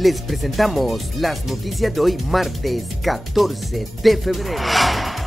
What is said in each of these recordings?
Les presentamos las noticias de hoy martes 14 de febrero.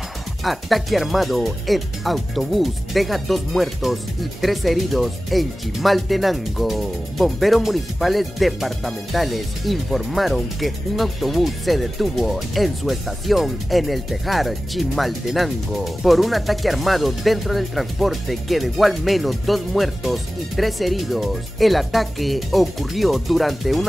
Ataque armado en autobús deja dos muertos y tres heridos en Chimaltenango. Bomberos municipales departamentales informaron que un autobús se detuvo en su estación en el Tejar, Chimaltenango, por un ataque armado dentro del transporte que dejó al menos dos muertos y tres heridos. El ataque ocurrió durante un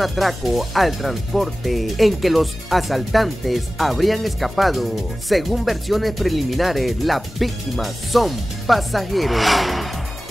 atraco al transporte en que los asaltantes habrían escapado. Según versiones preliminares, las víctimas son pasajeros.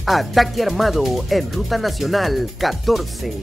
Ataque armado en Ruta Nacional 14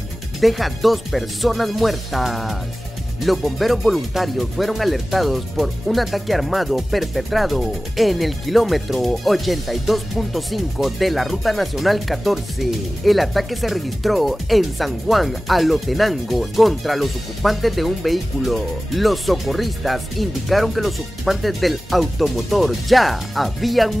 deja dos personas muertas. Los bomberos voluntarios fueron alertados por un ataque armado perpetrado en el kilómetro 82.5 de la Ruta Nacional 14. El ataque se registró en San Juan, Alotenango, contra los ocupantes de un vehículo. Los socorristas indicaron que los ocupantes del automotor ya habían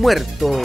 muerto.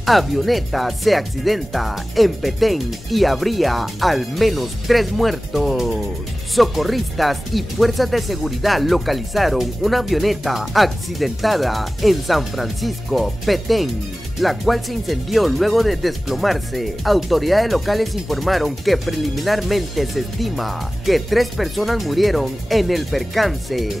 Avioneta se accidenta en Petén y habría al menos tres muertos. Socorristas y fuerzas de seguridad localizaron una avioneta accidentada en San Francisco, Petén, la cual se incendió luego de desplomarse. Autoridades locales informaron que preliminarmente se estima que tres personas murieron en el percance,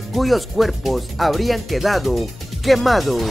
cuyos cuerpos habrían quedado quemados.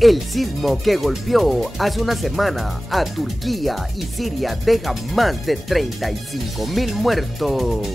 El sismo que golpeó hace una semana a Turquía y Siria deja más de 35 mil muertos.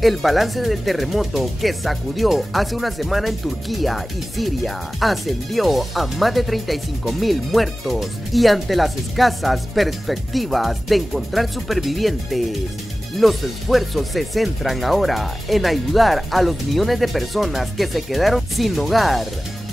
El balance del terremoto que sacudió hace una semana en Turquía y Siria ascendió a más de 35 mil muertos y ante las escasas perspectivas de encontrar supervivientes, los esfuerzos se centran ahora en ayudar a los millones de personas que se quedaron sin hogar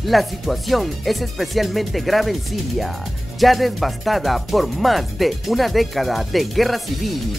la situación es especialmente grave en Siria, ya devastada por más de una década de guerra civil.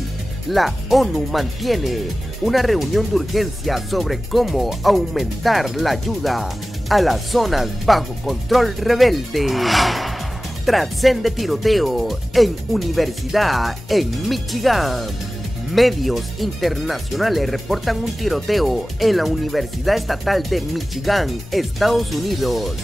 La ONU mantiene una reunión de urgencia sobre cómo aumentar la ayuda a las zonas bajo control rebelde. Trascende tiroteo en universidad en Michigan. Medios internacionales reportan un tiroteo en la Universidad Estatal de Michigan, Estados Unidos.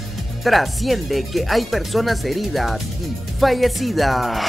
Trasciende que hay personas heridas y fallecidas.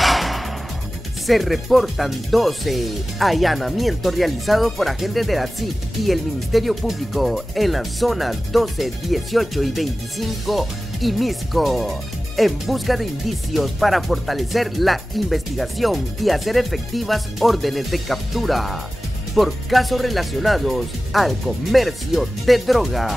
Se reportan 12 allanamientos realizados por agentes de la CIC y el Ministerio Público en las zonas 12, 18 y 25 y Misco en busca de indicios para fortalecer la investigación y hacer efectivas órdenes de captura por casos relacionados al comercio de drogas.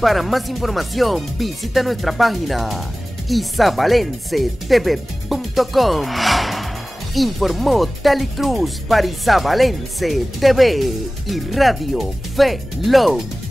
Para más información visita nuestra página isabalencetv.com. Informó Tali Cruz para Isabalense TV y Radio Fe Love